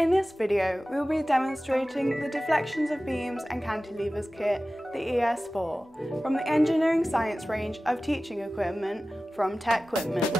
In this video, we will be demonstrating the deflections of beams and cantilevers kit, the ES4, from the engineering science range of teaching equipment from TecQuipment.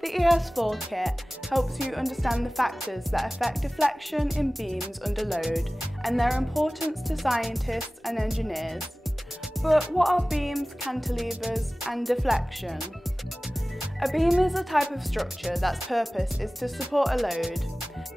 The ES4 kit helps you understand the factors that affect deflection in beams under load and their importance to scientists and engineers. But what are beams, cantilevers and deflection? A beam is a type of structure that's purpose is to support a load.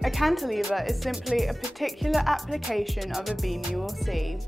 A cantilever is simply a particular application of a beam you will see.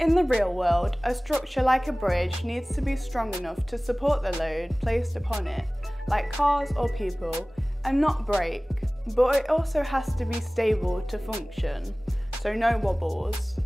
In the real world, a structure like a bridge needs to be strong enough to support the load placed upon it, like cars or people, and not break, but it also has to be stable to function, so no wobbles.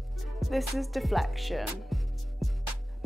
This is deflection.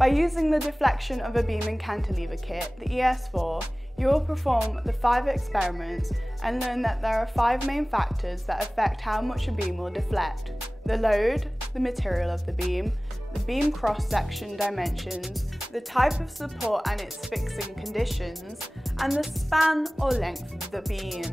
By using the deflection of a beam and cantilever kit, the ES4, you will perform the five experiments and learn that there are five main factors that affect how much a beam will deflect. The load, the material of the beam, the beam cross-section dimensions, the type of support and its fixing conditions, and the span or length of the beam.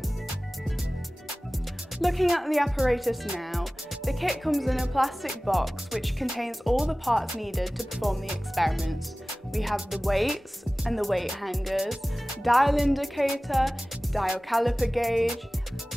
Looking at the apparatus now, the kit comes in a plastic box which contains all the parts needed to perform the experiments. We have the weights and the weight hangers, dial indicator, dial caliper gauge,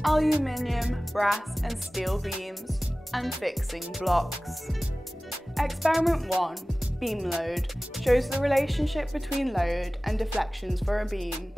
aluminium, brass and steel beams, and fixing blocks. Experiment 1, beam load, shows the relationship between load and deflections for a beam.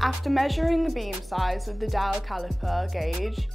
After measuring the beam size with the dial caliper gauge,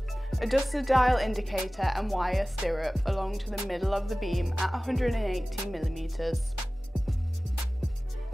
Adjust the dial indicator and wire stirrup along to the middle of the beam at 180 millimeters.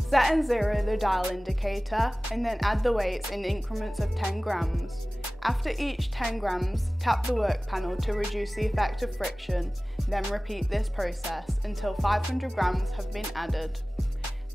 Set and zero the dial indicator and then add the weights in increments of 10 grams. After each 10 grams, tap the work panel to reduce the effect of friction, then repeat this process until 500 grams have been added.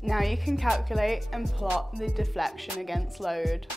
Now you can calculate and plot the deflection against load.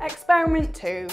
Experiment 2.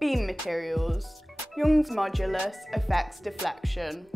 Beam materials. Young's modulus affects deflection.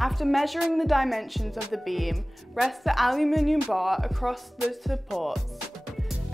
After measuring the dimensions of the beam, rest the aluminium bar across the supports.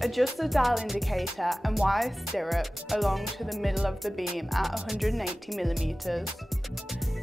Adjust the dial indicator and wire stirrup along to the middle of the beam at 180 millimeters.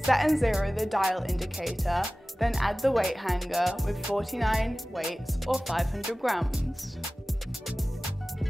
Set and zero the dial indicator, then add the weight hanger with 49 weights or 500 grams.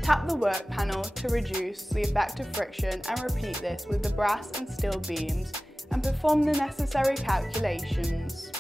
Tap the work panel to reduce the effect of friction and repeat this with the brass and steel beams and perform the necessary calculations.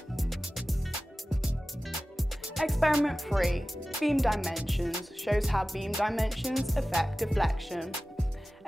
Experiment 3, Beam Dimensions, shows how beam dimensions affect deflection.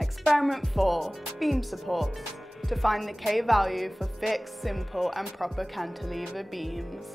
Experiment 4, Beam Supports, to find the K value for fixed, simple and propped cantilever beams.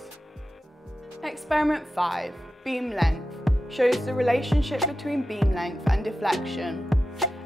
Experiment 5, Beam Length, shows the relationship between beam length and deflection.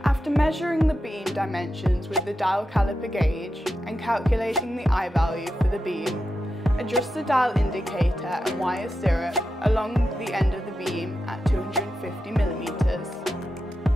After measuring the beam dimensions with the dial caliper gauge and calculating the I value for the beam, adjust the dial indicator and wire stirrup along the end of the beam at 250 millimeters.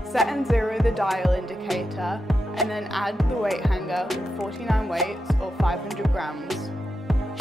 Set and zero the dial indicator and then add the weight hanger with 49 weights or 500 grams.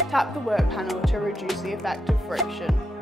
Tap the work panel to reduce the effect of friction.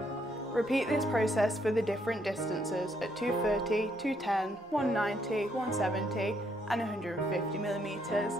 Repeat this process for the different distances at 230, 210, 190, 170 and 150 millimeters.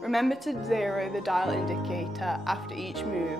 Remember to zero the dial indicator after each move.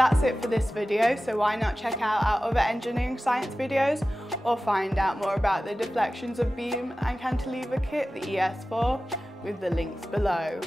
That's it for this video, so why not check out our other engineering science videos or find out more about the deflections of beam and cantilever kit, the ES4, with the links below.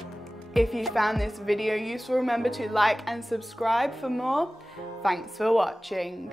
If you found this video useful, remember to like and subscribe for more. Thanks for watching.